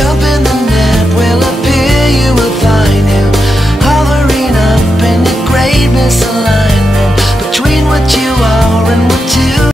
jump in the